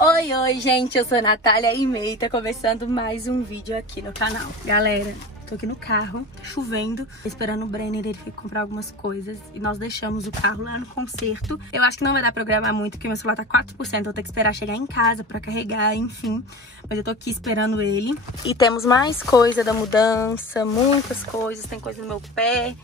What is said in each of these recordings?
Oi, oi, gente, eu sou a Natália e Mei, tá começando mais um vídeo aqui no canal. Galera, tô aqui no carro, chovendo, esperando o Brenner, ele comprar algumas coisas e nós deixamos o carro lá no concerto. Eu acho que não vai dar pra gravar muito, porque meu celular tá 4%, vou ter que esperar chegar em casa pra carregar, enfim. Mas eu tô aqui esperando ele. E temos mais coisa da mudança, muitas coisas, tem coisa no meu pé.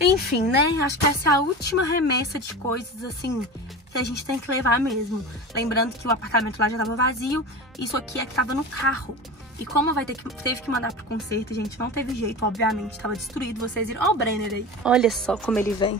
Enfim, né, acho que essa é a última remessa de coisas, assim, que a gente tem que levar mesmo. Lembrando que o apartamento lá já tava vazio, isso aqui é que tava no carro. E como vai ter que, teve que mandar pro conserto, gente, não teve jeito, obviamente, tava destruído. Vocês viram, ó o Brenner aí. Olha só como ele vem.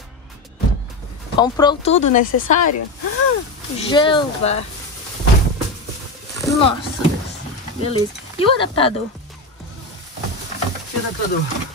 Comprou tudo necessário? Ah, Jelva. Nossa, Deus. Beleza. E o adaptador?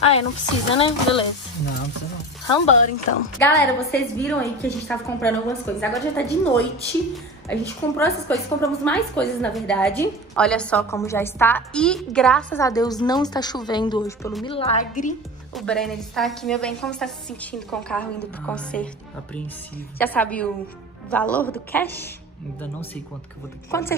Ah, não precisa, né? Beleza. Não, não precisa não. Vambora, então. Galera, vocês viram aí que a gente tava comprando algumas coisas. Agora já tá de noite. A gente comprou essas coisas, compramos mais coisas, na verdade. Olha só como já está. E, graças a Deus, não está chovendo hoje, pelo milagre. O Brenner está aqui. Meu bem, como está se sentindo com o carro indo pro concerto? Apreensivo. Já sabe o valor do cash? Ainda não sei quanto que eu vou ter que Quanto você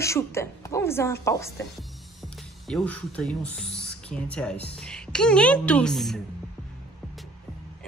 chuta? Vamos fazer uma aposta. Eu chuto aí uns 500 reais. 500? No mínimo.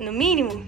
No mínimo?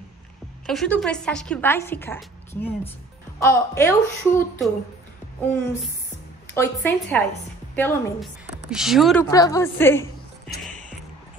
Então chuta o preço que você acha que vai ficar. 500. Ó, eu chuto uns 800 reais, pelo menos. Juro pra você.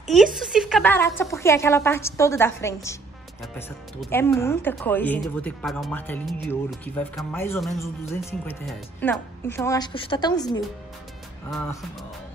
Isso se fica barato, só porque é aquela parte toda da frente. É a peça toda. É muita coisa. E ainda vou ter que pagar um martelinho de ouro, que vai ficar mais ou menos uns 250 reais. Não, então eu acho que eu chuto até uns mil. Ah, não.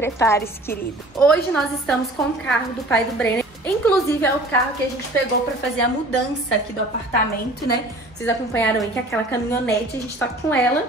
Prepare-se, querido. Hoje nós estamos com o carro do pai do Brenner. Inclusive é o carro que a gente pegou pra fazer a mudança aqui do apartamento, né? Vocês acompanharam aí que é aquela caminhonete, a gente tá com ela.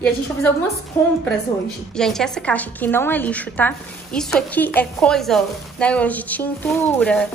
E a gente vai fazer algumas compras hoje. Gente, essa caixa aqui não é lixo, tá? Isso aqui é coisa, ó, negócio de tintura,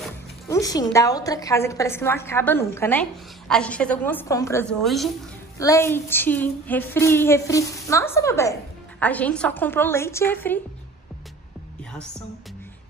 enfim, da outra casa que parece que não acaba nunca, né? A gente fez algumas compras hoje. Leite, refri, refri. Nossa, meu bem, a gente só comprou leite e refri. Ração.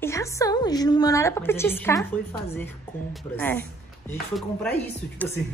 E ração, a gente não comeu nada pra Mas a gente petiscar. não foi fazer compras. É. A gente foi comprar isso, tipo assim.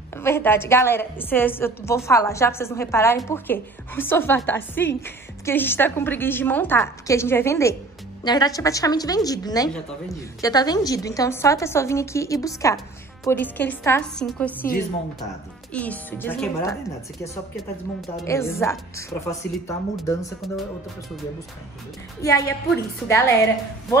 É Verdade. Galera, vocês, eu vou falar já pra vocês não repararem por quê. O sofá tá assim porque a gente tá com preguiça de montar, porque a gente vai vender. Na verdade, tá praticamente vendido, né? Já tá vendido. Já tá vendido, então é só a pessoa vir aqui e buscar. Por isso que ele está assim com esse... Desmontado. Isso, Não tá quebrado desmontado. nem nada. Isso aqui é só porque tá desmontado Exato. mesmo. Pra facilitar a mudança quando a outra pessoa vier buscar, entendeu? E aí é por isso, galera. Vou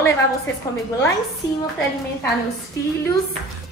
levar vocês comigo lá em cima pra alimentar meus filhos,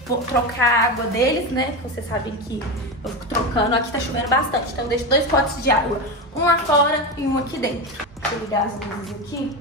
vou trocar a água deles, né? Vocês sabem que eu fico trocando. Aqui tá chovendo bastante, então eu deixo dois potes de água. Um lá fora e um aqui dentro. Deixa eu ligar as luzes aqui.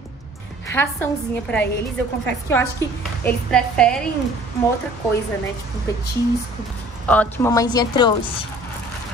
Raçãozinha pra eles. Eu confesso que eu acho que eles preferem uma outra coisa, né? Tipo um petisco. Ó, que mamãezinha trouxe.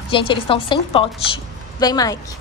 Gente, eles estão sem pote. Vem, Mike.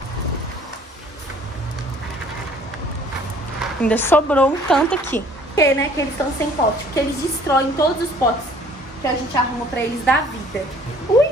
Ainda sobrou um tanto aqui. Por que, né, que eles estão sem pote? Porque eles destroem todos os potes que a gente arruma pra eles da vida. Ui!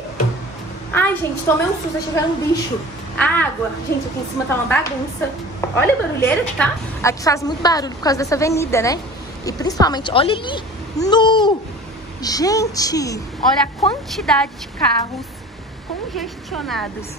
Ai, gente, tomei um susto, achei que era um bicho. A água, gente, aqui em cima tá uma bagunça. Olha a barulheira que tá. Aqui faz muito barulho por causa dessa avenida, né? E principalmente, olha ali, nu! Gente, olha a quantidade de carros congestionados.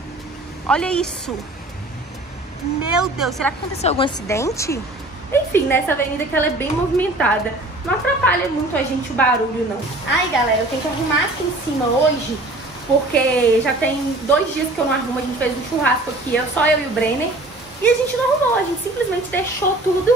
Olha isso. Meu Deus, será que aconteceu algum acidente? Enfim, nessa avenida que ela é bem movimentada. Não atrapalha muito a gente o barulho, não. Ai, galera, eu tenho que arrumar aqui em cima hoje, porque já tem dois dias que eu não arrumo. A gente fez um churrasco aqui, eu, só eu e o Brenner. E a gente não arrumou, a gente simplesmente deixou tudo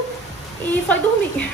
e foi dormir.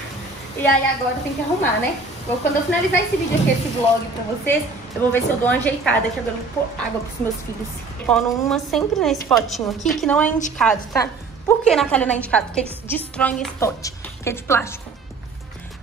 E aí agora tenho que arrumar, né? Quando eu finalizar esse vídeo aqui, esse vlog pra vocês, eu vou ver se eu dou uma ajeitada, que eu vou pôr água pros meus filhos. Pondo uma sempre nesse potinho aqui, que não é indicado, tá? Por que, Natália, não é indicado? Porque eles destroem esse pote, que é de plástico.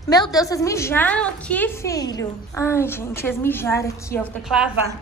Meu Deus, vocês mijaram aqui, filho. Ai, gente, eles mijaram aqui, ó. Vou ter que lavar.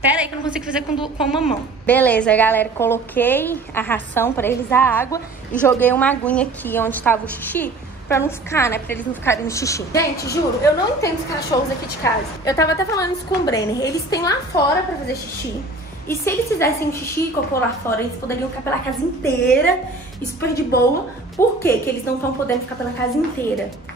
Pera aí que eu não consigo fazer com, du- com uma mão. Beleza, galera. Coloquei a ração pra eles, a água. E joguei uma aguinha aqui onde tava o xixi. Pra não ficar, né? Pra eles não ficarem no xixi. Gente, juro, eu não entendo os cachorros aqui de casa. Eu tava até falando isso com o Brenner. Eles têm lá fora pra fazer xixi. E se eles fizessem xixi e cocô lá fora, eles poderiam ficar pela casa inteira e super de boa. Por quê que eles não estão podendo ficar pela casa inteira?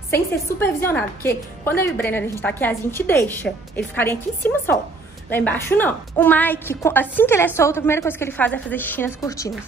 Sem ser supervisionado. Porque quando eu e o Brenner a gente tá aqui, a gente deixa eles ficarem aqui em cima só. Lá embaixo, não. O Mike, assim que ele é solto, a primeira coisa que ele faz é fazer xixi nas cortinas.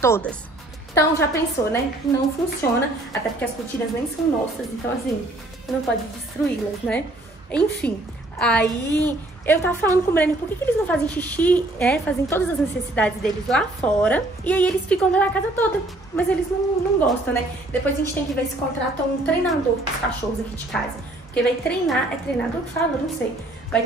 Todas. Então, já pensou, né? Não funciona, até porque as cortinas nem são nossas, então, assim, não pode destruí-las, né? Enfim, aí eu tava falando com o Brenner, por que, que eles não fazem xixi, é, fazem todas as necessidades deles lá fora, e aí eles ficam pela casa toda, mas eles não, não gostam, né? Depois a gente tem que ver se contratam um treinador dos cachorros aqui de casa, porque vai treinar, é treinador que fala? Não sei. Vai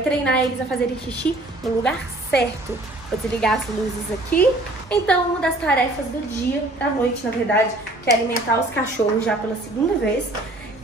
treinar eles a fazerem xixi no lugar certo. Vou desligar as luzes aqui. Então, uma das tarefas do dia, da noite, na verdade, que é alimentar os cachorros já pela segunda vez,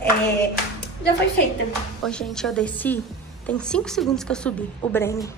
é, já foi feita. Ô, gente, eu desci. Tem 5 segundos que eu subi. O Brenner.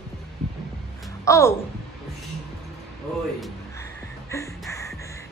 Ou. Oh. Oi.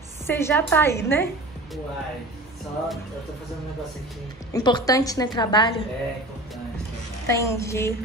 Você já tá aí, né? Uai, só eu tô fazendo um negócio aqui. Importante, né? Trabalho. É, importante. Entendi.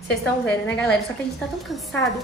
Vocês estão vendo, né, galera? Só que a gente tá tão cansado.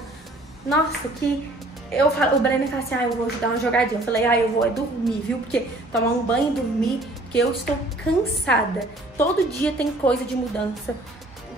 Nossa, que eu falo, o Brenner fala assim, ah, eu vou dar uma jogadinha. Eu falei, ah, eu vou é dormir, viu? Porque tomar um banho e dormir, porque eu estou cansada. Todo dia tem coisa de mudança.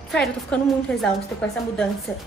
Sério, eu tô ficando muito exausta com essa mudança.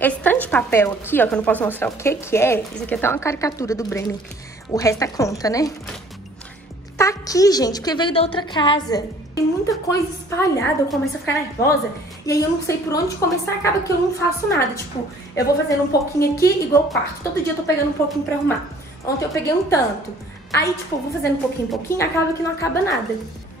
Esse tanto de papel aqui, ó, que eu não posso mostrar o que que é. Isso aqui é até uma caricatura do Brenner. O resto é conta, né? Tá aqui, gente, porque veio da outra casa. Tem muita coisa espalhada, eu começo a ficar nervosa. E aí eu não sei por onde começar, acaba que eu não faço nada. Tipo, eu vou fazendo um pouquinho aqui, igual o quarto. Todo dia eu tô pegando um pouquinho pra arrumar. Ontem eu peguei um tanto. Aí, tipo, vou fazendo um pouquinho, pouquinho, acaba que não acaba nada.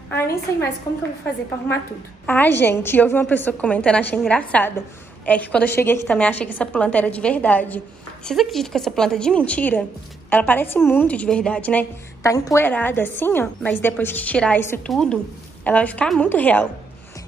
Ai, nem sei mais como que eu vou fazer pra arrumar tudo. Ai, gente, eu vi uma pessoa comentando, achei engraçado. É que quando eu cheguei aqui também, achei que essa planta era de verdade. Vocês acreditam que essa planta é de mentira? Ela parece muito de verdade, né? Tá empoeirada assim, ó. Mas depois que tirar isso tudo, ela vai ficar muito real.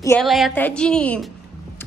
E ela é até de...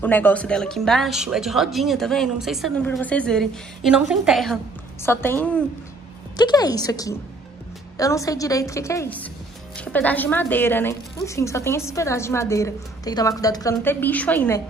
O negócio dela aqui embaixo é de rodinha, tá vendo? Não sei se tá dando pra vocês verem. E não tem terra. Só tem... O que, que é isso aqui? Eu não sei direito o que, que é isso. Acho que é pedaço de madeira, né? Enfim, só tem esses pedaços de madeira. Tem que tomar cuidado pra não ter bicho aí, né?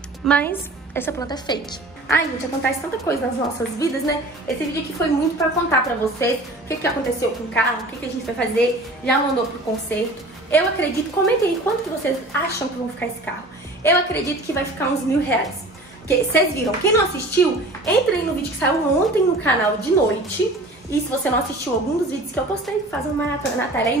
Mas essa planta é fake. Ai, gente, acontece tanta coisa nas nossas vidas, né? Esse vídeo aqui foi muito pra contar pra vocês o que, que aconteceu com o carro, o que, que a gente vai fazer, já mandou pro conserto. Eu acredito, comentem aí quanto que vocês acham que vão ficar esse carro. Eu acredito que vai ficar uns mil reais. Porque vocês viram, quem não assistiu, entre aí no vídeo que saiu ontem no canal de noite. E se você não assistiu algum dos vídeos que eu postei, faz uma maratona na tela e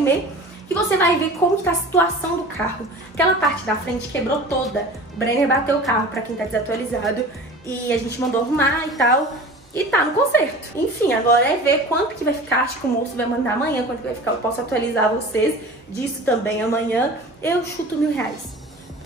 meio que você vai ver como está a situação do carro. Aquela parte da frente quebrou toda. O Brenner bateu o carro, para quem tá desatualizado, e a gente mandou arrumar e tal. E tá no conserto. Enfim, agora é ver quanto que vai ficar. Acho que o moço vai mandar amanhã quanto que vai ficar. Eu posso atualizar vocês disso também amanhã. Eu chuto mil reais.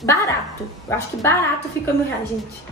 Barato. Eu acho que barato fica mil reais, gente.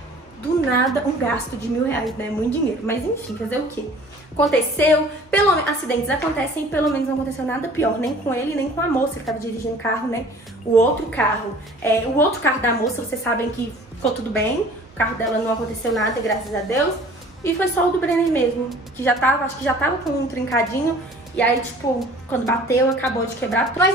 Do nada, um gasto de mil reais, né? Muito dinheiro. Mas enfim, fazer o quê? Aconteceu, pelo acidentes acontecem, pelo menos não aconteceu nada pior, nem com ele, nem com a moça que estava dirigindo o carro, né? O outro carro. É, o outro carro da moça, vocês sabem que ficou tudo bem. O carro dela não aconteceu nada, graças a Deus. E foi só o do Brenner mesmo, que já tava, acho que já tava com um trincadinho e aí, tipo, quando bateu, acabou de quebrar. Mas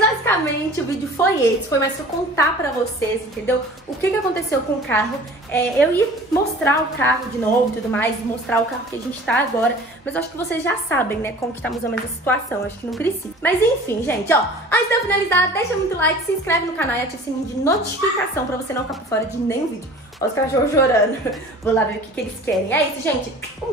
basicamente o vídeo foi esse. Foi mais pra contar pra vocês, entendeu? O que que aconteceu com o carro. É, eu ia mostrar o carro de novo e tudo mais, mostrar o carro que a gente tá agora. Mas eu acho que vocês já sabem, né, como que tá mais ou menos a situação. Acho que não precisa. Mas enfim, gente, ó. Antes de eu finalizar, deixa muito like, se inscreve no canal e ativa o sininho de notificação pra você não ficar por fora de nenhum vídeo. Olha os cachorros chorando. Vou lá ver o que, que eles querem. É isso, gente. Um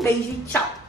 beijo e tchau.